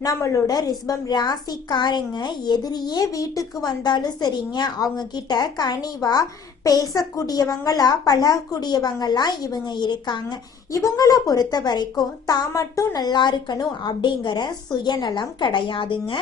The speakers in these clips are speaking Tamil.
நம்மளோட ரிஷபம் ராசிக்காரங்க எதிரியே வீட்டுக்கு வந்தாலும் சரிங்க. அவங்க கிட்ட கனிவா பேசக்கூடியவங்களா பழகக்கூடியவங்களா இவங்க இருக்காங்க. இவங்கள பொறுத்த வரைக்கும் தான் மட்டும் நல்லா இருக்கணும் அப்படிங்கிற சுயநலம் கிடையாதுங்க.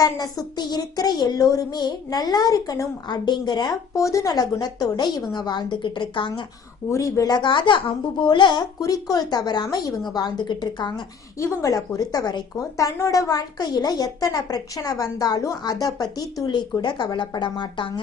தன்னை சுத்தி இருக்கிற எல்லோருமே நல்லா இருக்கணும் அப்படிங்கிற பொதுநல குணத்தோட இவங்க வாழ்ந்துகிட்டு இருக்காங்க. உரி விலகாத அம்பு போல குறிக்கோள் தவறாம இவங்க வாழ்ந்துகிட்டு இருக்காங்க. இவங்கள பொறுத்த வரைக்கும் தன்னோட வாழ்க்கையில எத்தனை பிரச்சனை வந்தாலும் அதை பத்தி துளி கூட கவலைப்பட மாட்டாங்க.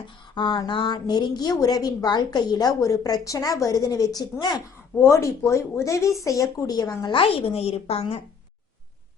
ஆனா நெருங்கிய உறவின் வாழ்க்கையில ஒரு பிரச்சனை வருதுன்னு வச்சுக்கோங்க. ஓடி போய் உதவி செய்யக்கூடியவங்களா இவங்க இருப்பாங்க.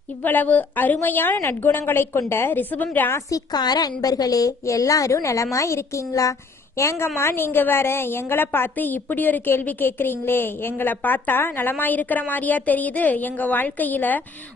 இவ்வளவு அருமையான நற்குணங்களை கொண்ட ரிசபம் ராசிக்கார அன்பர்களே எல்லாரும் நலமா இருக்கீங்களா? ஏங்கம்மா நீங்க வேற எங்களை பார்த்து இப்படி ஒரு கேள்வி கேட்குறீங்களே எங்களை பார்த்தா நலமா இருக்கிற மாதிரியா தெரியுது. எங்க வாழ்க்கையில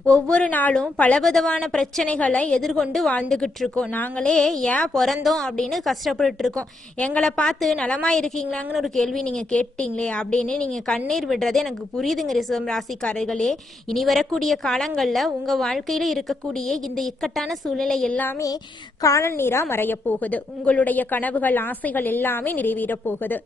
ஒவ்வொரு நாளும் பலவிதமான பிரச்சனைகளை எதிர்கொண்டு வாழ்ந்துகிட்டு இருக்கோம் நாங்களே ஏன் பிறந்தோம் அப்படின்னு கஷ்டப்பட்டு இருக்கோம் எங்களை பார்த்து நலமா இருக்கீங்களாங்கன்னு ஒரு கேள்வி நீங்க கேட்டீங்களே அப்படின்னு நீங்க கண்ணீர் விடுறது எனக்கு புரியுதுங்க ரிஷபம் ராசிக்காரர்களே. இனி வரக்கூடிய காலங்கள்ல உங்க வாழ்க்கையில இருக்கக்கூடிய இந்த இக்கட்டான சூழ்நிலை எல்லாமே காணல் நீரா மறைய போகுது. உங்களுடைய கனவுகள் ஆசைகள் எல்லாமே நிறைவேறப் போகுது.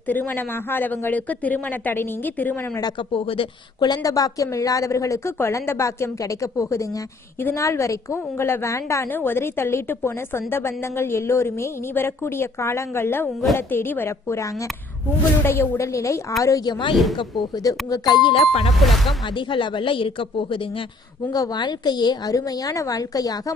திருமணமாகாதவங்களுக்கு திருமண தடை நீங்கி திருமணம் நடக்கப் போகுது. குழந்தை பாக்கியம் இல்லாதவர்களுக்கு குழந்தை பாக்கியம் கிடைக்க போகுதுங்க. இது நாள் வரைக்கும் உங்களை வேண்டான்னு உதறி தள்ளிட்டு போன சொந்த பந்தங்கள் எல்லோருமே இனி வரக்கூடிய காலங்களில் உங்களை தேடி வரப்போறாங்க உங்களுடைய உடல்நிலை ஆரோக்கியமா இருக்க போகுது. உங்க கையில பணப்புழக்கம் அதிக லெவல்ல இருக்க போகுதுங்க. உங்க வாழ்க்கையே அருமையான வாழ்க்கையாக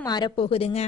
மாறப்போகுதுங்க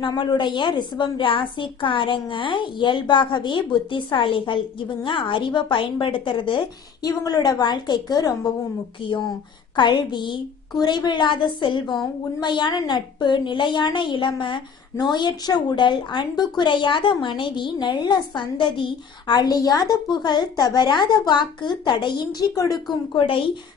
நம்மளுடைய ரிஷபம் ராசிக்காரங்க இயல்பாகவே புத்திசாலிகள். இவங்க அறிவை பயன்படுத்துறது இவங்களோட வாழ்க்கைக்கு ரொம்பவும் முக்கியம். கல்வி குறைவில்லாத செல்வம் உண்மையான நட்பு நிலையான இளமை நோயற்ற உடல் அன்பு குறையாத மனைவி நல்ல சந்ததி அழியாத புகழ் தவறாத வாக்கு தடையின்றி கொடுக்கும் கொடை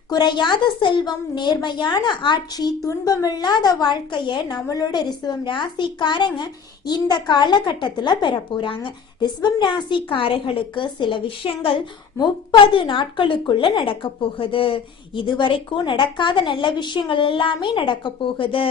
குறையாத செல்வம் நேர்மையான ஆட்சி துன்பமில்லாத வாழ்க்கைய நம்மளோட ரிசவம் ராசிக்காரங்க இந்த காலகட்டத்தில் பெற போறாங்க ரிஷபம் ராசிக்காரர்களுக்கு சில விஷயங்கள் முப்பது நாட்களுக்குள்ள நடக்க போகுது. இதுவரைக்கும் நடக்காத நல்ல விஷயங்கள் எல்லாமே நடக்க போகுது.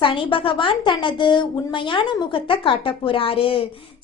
சனி பகவான் தனது உண்மை உண்மையான முகத்தை காட்ட போறாரு.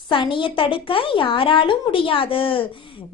சனியை தடுக்க யாராலும் முடியாது.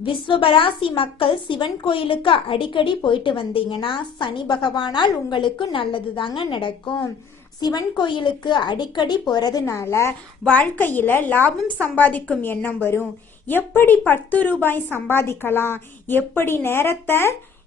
விஸ்வபராசி மக்கள் சிவன் கோயிலுக்கு அடிக்கடி போயிட்டு வந்தீங்கன்னா சனி பகவானால் உங்களுக்கு நல்லது தாங்க நடக்கும். சிவன் கோயிலுக்கு அடிக்கடி போறதுனால வாழ்க்கையில லாபம் சம்பாதிக்கும் எண்ணம் வரும். எப்படி பத்து ரூபாய் சம்பாதிக்கலாம்? எப்படி நேரத்தை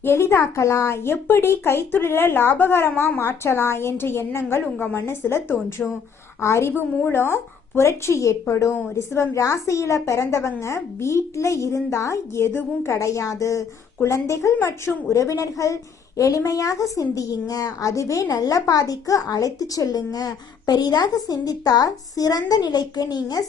எளிதாக்கலாம் எப்படி கைத்தொழில லாபகரமாக மாற்றலாம் என்ற எண்ணங்கள் உங்கள் மனசில் தோன்றும். அறிவு மூலம் புரட்சி ஏற்படும். ரிசவம் ராசியில் பிறந்தவங்க வீட்டில் இருந்தால் எதுவும் கிடையாது. குழந்தைகள் மற்றும் உறவினர்கள் எளிமையாக சிந்தியுங்க. அதுவே நல்ல பாதிக்கு அழைத்து செல்லுங்க. பெரிதாக சிந்தித்தா சிறந்த நிலைக்கு நீங்க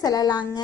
செல்லலாங்க.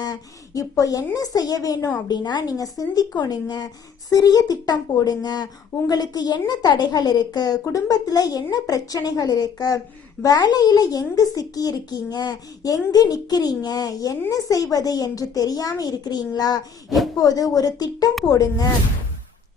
இப்போ என்ன செய்ய வேணும் அப்படின்னா நீங்க சிந்திக்கணுங்க. சிறிய திட்டம் போடுங்க. உங்களுக்கு என்ன தடைகள் இருக்கு? குடும்பத்துல என்ன பிரச்சனைகள் இருக்கு? வேலையில எங்கு சிக்கி இருக்கீங்க? எங்கு நிக்கிறீங்க? என்ன செய்வது என்று தெரியாம இருக்கிறீங்களா? இப்போது ஒரு திட்டம் போடுங்க.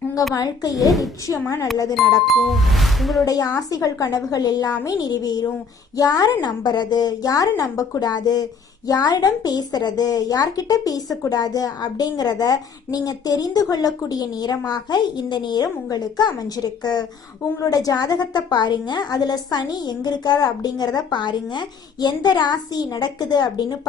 உங்கள் வாழ்க்கையில் நிச்சயமாக நல்லது நடக்கும். உங்களுடைய ஆசைகள் கனவுகள் எல்லாமே நிறைவேறும். யாரை நம்புறது? யாரை நம்பக்கூடாது? யாரிடம் பேசுறது? யார்கிட்ட பேசக்கூடாது? அப்படிங்கிறத நீங்கள் தெரிந்து கொள்ளக்கூடிய நேரமாக இந்த நேரம் உங்களுக்கு அமைஞ்சிருக்கு. உங்களோட ஜாதகத்தை பாருங்க. அதில் சனி எங்க இருக்காரு அப்படிங்கிறத பாருங்க. எந்த ராசி நடக்குது அப்படின்னு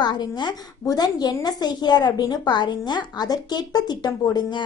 பாருங்க. புதன் என்ன செய்கிறார் அப்படின்னு பாருங்க. அதற்கேற்ப திட்டம் போடுங்க.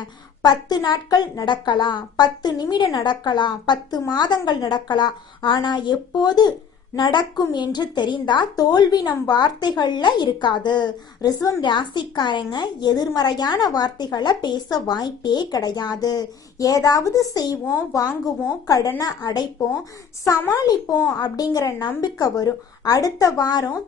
பத்து நாட்கள் நடக்கலாம் பத்து நிமிடம் நடக்கலாம் பத்து மாதங்கள் நடக்கலாம். ஆனால் எப்போது நடக்கும் என்று தெரிந்தா தோல்வி நம் வார்த்தைகள்ல இருக்காது. ரிசவம் ராசிக்காரங்க எதிர்மறையான வார்த்தைகளை பேச வாய்ப்பே கிடையாது. ஏதாவது செய்வோம் வாங்குவோம் கடனை அடைப்போம் சமாளிப்போம் அப்படிங்கிற நம்பிக்கை வரும். அடுத்த வாரம்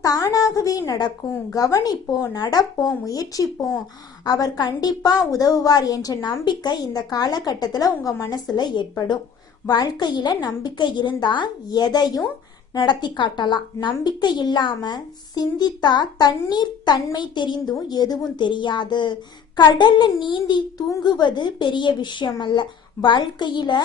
தானாகவே நடக்கும். கவனிப்போம் நடப்போம் முயற்சிப்போம். அவர் கண்டிப்பா உதவுவார் என்ற நம்பிக்கை இந்த காலகட்டத்தில் உங்க மனசுல ஏற்படும். வாழ்க்கையில நம்பிக்கை இருந்தா எதையும் நடத்தி காட்டலாம். நம்பிக்கை இல்லாம சிந்தித்தா தண்ணீர் தன்மை தெரிந்தும் எதுவும் தெரியாது. கடல்ல நீந்தி தூங்குவது பெரிய விஷயம் அல்ல. வாழ்க்கையில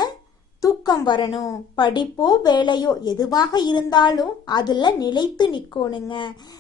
தூக்கம் வரணும். படிப்போ வேலையோ எதுவாக இருந்தாலும் அதில் நிலைத்து நிற்கணுங்க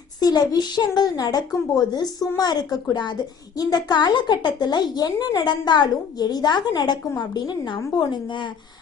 சில விஷயங்கள் நடக்கும்போது சும்மா இருக்கக்கூடாது. இந்த காலகட்டத்தில் என்ன நடந்தாலும் எளிதாக நடக்கும் அப்படின்னு நம்பணுங்க.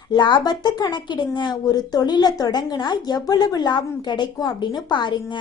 லாபத்தை கணக்கிடுங்க. ஒரு தொழிலை தொடங்கினா எவ்வளவு லாபம் கிடைக்கும் அப்படின்னு பாருங்க.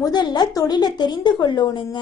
முதல்ல தொழிலை தெரிந்து கொள்ளணுங்க.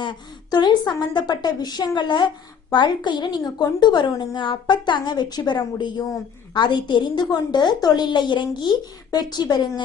தொழில் சம்பந்தப்பட்ட விஷயங்களை வாழ்க்கையில் நீங்கள் கொண்டு வரணுங்க. அப்பத்தாங்க வெற்றி பெற முடியும். அதை தெரிந்து கொண்டு தொழில இறங்கி வெற்றி பெறுங்க.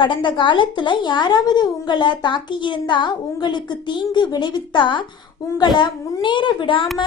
கடந்த காலத்துல யாராவது உங்களை தாக்கி இருந்தா உங்களுக்கு தீங்கு விளைவித்தா உங்களை முன்னேற விடாம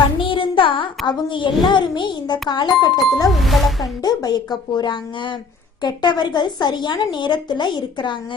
பண்ணியிருந்தா அவங்க எல்லாருமே இந்த காலகட்டத்துல உங்களை கண்டு பயக்க போறாங்க. கெட்டவர்கள் சரியான நேரத்துல இருக்கிறாங்க.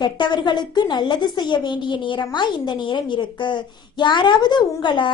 கெட்டவர்களுக்கு நல்லது செய்ய வேண்டிய நேரமா இந்த நேரம் இருக்கு. யாராவது உங்களை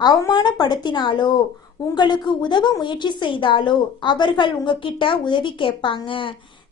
அவமானப்படுத்தினாலோ உங்களுக்கு உதவ முயற்சி செய்தாலோ அவர்கள் உங்ககிட்ட உதவி கேட்பாங்க.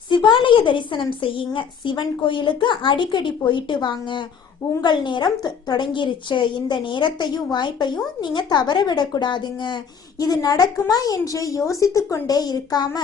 சிவாலய தரிசனம் செய்யுங்க. சிவன் கோயிலுக்கு அடிக்கடி போயிட்டு வாங்க. உங்கள் நேரம் தொ- தொடங்கிருச்சு. இந்த நேரத்தையும் வாய்ப்பையும் நீங்க தவற விடக்கூடாதுங்க இது நடக்குமா என்று யோசித்து கொண்டே இருக்காம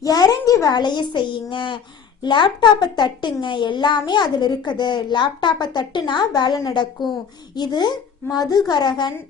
இறங்கி வேலையை செய்யுங்க. லேப்டாப்பை தட்டுங்க. எல்லாமே அதில் இருக்குது. லேப்டாப்பை தட்டுனா வேலை நடக்கும். இது மதுகரகன்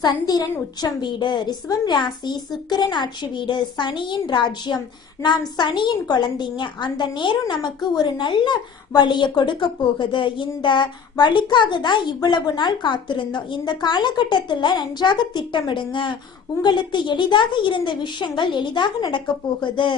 சந்திரன் உச்சம் வீடு ரிஸ்வம் ராசி சுக்கிரன் ஆட்சி வீடு சனியின் ராஜ்யம். நாம் சனியின் குழந்தைங்க. அந்த நேரம் நமக்கு ஒரு நல்ல வழியை கொடுக்க போகுது. இந்த வழிக்காக தான் இவ்வளவு நாள் காத்திருந்தோம். இந்த காலகட்டத்தில் நன்றாக திட்டமிடுங்க. உங்களுக்கு எளிதாக இருந்த விஷயங்கள் எளிதாக நடக்க போகுது.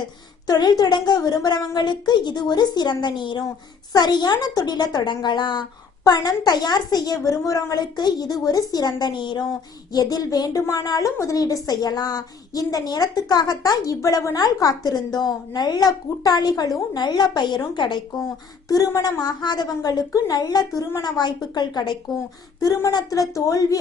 தொழில் தொடங்க விரும்புகிறவங்களுக்கு இது ஒரு சிறந்த நேரம். சரியான தொழிலை தொடங்கலாம். பணம் தயார் செய்ய விரும்புகிறவங்களுக்கு இது ஒரு சிறந்த நேரம். எதில் வேண்டுமானாலும் முதலீடு செய்யலாம். இந்த நேரத்துக்காகத்தான் இவ்வளவு நாள் காத்திருந்தோம். நல்ல கூட்டாளிகளும் நல்ல பெயரும் கிடைக்கும். திருமணம் ஆகாதவங்களுக்கு நல்ல திருமண வாய்ப்புகள் கிடைக்கும். திருமணத்துல தோல்வி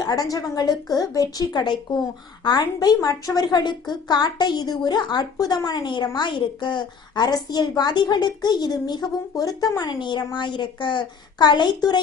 அடைஞ்சவங்களுக்கு வெற்றி கிடைக்கும். அன்பை மற்றவர்களுக்கு காட்ட இது ஒரு அற்புதமான நேரமா இருக்கு. அரசியல்வாதிகளுக்கு இது மிகவும் பொருத்தமான நேரமா இருக்கு.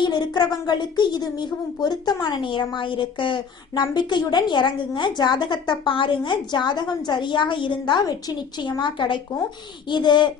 கலைத்துறையில் இருக்கிறவங்களுக்கு இது மிகவும் பொருத்தமான நேரமா இருக்கு நம்பிக்கையுடன் இறங்குங்க. ஜாதகத்தை பாருங்க. ஜாதகம் சரியாக இருந்தா வெற்றி நிச்சயமா கிடைக்கும். இது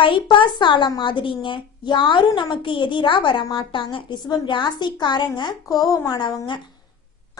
பைபாஸ் சாலம் மாதிரிங்க. யாரும் நமக்கு எதிரா வரமாட்டாங்க. ரிஷபம் ராசிக்காரங்க கோபமானவங்க.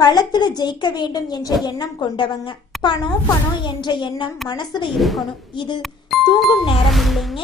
களத்துல ஜெயிக்க வேண்டும் என்ற எண்ணம் கொண்டவங்க. பணம் பணம் என்ற எண்ணம் மனசுல இருக்கணும். இது தூங்கும் நேரம் இல்லைங்க.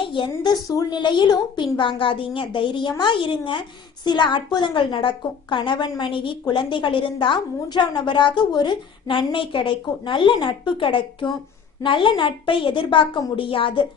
எந்த சூழ்நிலையிலும் பின்வாங்காதீங்க. தைரியமா இருங்க. சில அற்புதங்கள் நடக்கும். கணவன் மனைவி குழந்தைகள் இருந்தா மூன்றாம் நபராக ஒரு நன்மை கிடைக்கும். நல்ல நட்பு கிடைக்கும். நல்ல நட்பை எதிர்பார்க்க முடியாது.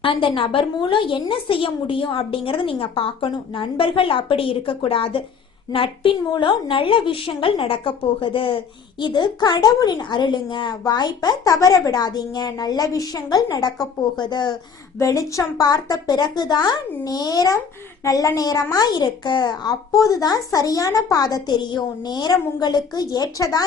அந்த நபர் மூலம் என்ன செய்ய முடியும் அப்படிங்கறத நீங்க பார்க்கணும். நண்பர்கள் அப்படி இருக்கக்கூடாது. நட்பின் மூலம் நல்ல விஷயங்கள் நடக்க போகுது. இது கடவுளின் அருளுங்க. வாய்ப்பை தவற விடாதீங்க. நல்ல விஷயங்கள் நடக்க போகுது. வெளிச்சம் பார்த்த பிறகுதான் நேரம் நல்ல நேரமா இருக்கு. அப்போதுதான் சரியான பாதை தெரியும். நேரம் உங்களுக்கு ஏற்றதா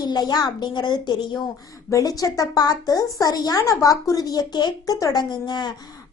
இல்லையா அப்படிங்கிறது தெரியும். வெளிச்சத்தை பார்த்து சரியான வாக்குறுதியை கேட்க தொடங்குங்க.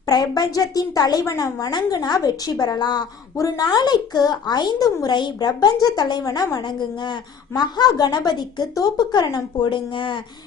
பிரபஞ்சத்தின் தலைவனை வணங்குனா வெற்றி பெறலாம். ஒரு நாளைக்கு ஐந்து முறை பிரபஞ்ச தலைவனை வணங்குங்க. மகா கணபதிக்கு தோப்புக்கரணம் போடுங்க.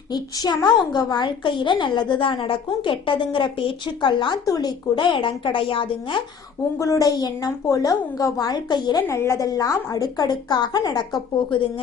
நிச்சயமா உங்க வாழ்க்கையில நல்லதுதான் நடக்கும். கெட்டதுங்கிற பேச்சுக்கெல்லாம் துளி கூட இடம் கிடையாதுங்க. உங்களுடைய எண்ணம் போல உங்க வாழ்க்கையில நல்லதெல்லாம் அடுக்கடுக்காக நடக்க போகுதுங்க.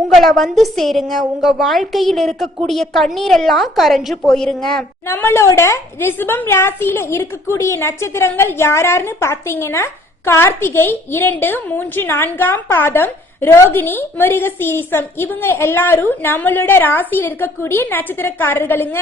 உங்களை வந்து சேருங்க. உங்க வாழ்க்கையில் இருக்கக்கூடிய கண்ணீரெல்லாம் கரைஞ்சு போயிருங்க. நம்மளோட ரிஷபம் ராசியில இருக்கக்கூடிய நட்சத்திரங்கள் யாராருன்னு பாத்தீங்கன்னா கார்த்திகை இரண்டு மூன்று நான்காம் பாதம் ரோகிணி மிருக சீரிசம் இவங்க எல்லாரும் நம்மளோட ராசியில் இருக்கக்கூடிய நட்சத்திரக்காரர்களுங்க.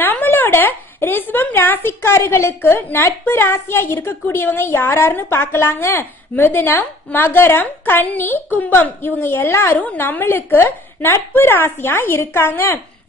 நம்மளோட ரிஷபம் ராசிக்காரர்களுக்கு நட்பு ராசியா இருக்கக்கூடியவங்க யாராருன்னு பார்க்கலாங்க. மிதுனம் மகரம் கன்னி கும்பம் இவங்க எல்லாரும் நம்மளுக்கு நட்பு ராசியா இருக்காங்க.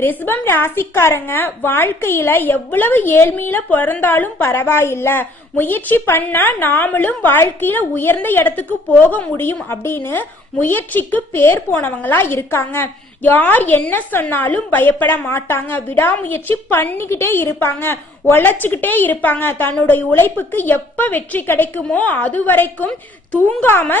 ரிஷபம் ராசிக்காரங்க வாழ்க்கையில எவ்வளவு ஏழ்மையில பிறந்தாலும் பரவாயில்ல. முயற்சி பண்ணா நாமளும் வாழ்க்கையில உயர்ந்த இடத்துக்கு போக முடியும் அப்படின்னு முயற்சிக்கு பேர் போனவங்களா இருக்காங்க. யார் என்ன சொன்னாலும் பயப்பட மாட்டாங்க. விடாமுயற்சி பண்ணிக்கிட்டே இருப்பாங்க. உழைச்சுக்கிட்டே இருப்பாங்க. தன்னுடைய உழைப்புக்கு எப்ப வெற்றி கிடைக்குமோ அது வரைக்கும் தூங்காம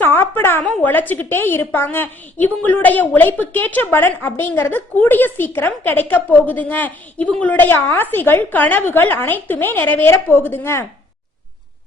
சாப்பிடாம உழைச்சுக்கிட்டே இருப்பாங்க. இவங்களுடைய உழைப்புக்கேற்ற பலன் அப்படிங்கிறது கூடிய சீக்கிரம் கிடைக்க போகுதுங்க. இவங்களுடைய ஆசைகள் கனவுகள் அனைத்துமே நிறைவேற போகுதுங்க.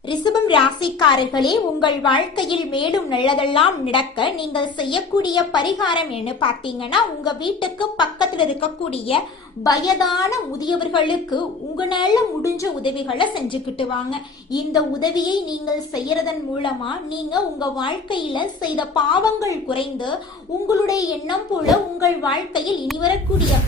ரிசபம் ராசிக்காரர்களே உங்கள் வாழ்க்கையில் மேலும் நல்லதெல்லாம் நடக்க நீங்கள் செய்யக்கூடிய பரிகாரம் என்ன பார்த்தீங்கன்னா உங்க வீட்டுக்கு பக்கத்துல இருக்கக்கூடிய வயதான முதியவர்களுக்கு உங்களால முடிஞ்ச உதவிகளை செஞ்சுக்கிட்டு வாங்க. இந்த உதவியை நீங்கள் செய்யறதன் மூலமா நீங்க உங்க வாழ்க்கையில செய்த பாவங்கள் குறைந்து உங்களுடைய எண்ணம் போல உங்கள் வாழ்க்கையில் இனி வரக்கூடிய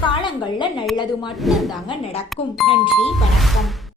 காலங்கள்ல நல்லது மட்டும்தாங்க நடக்கும். நன்றி வணக்கம்.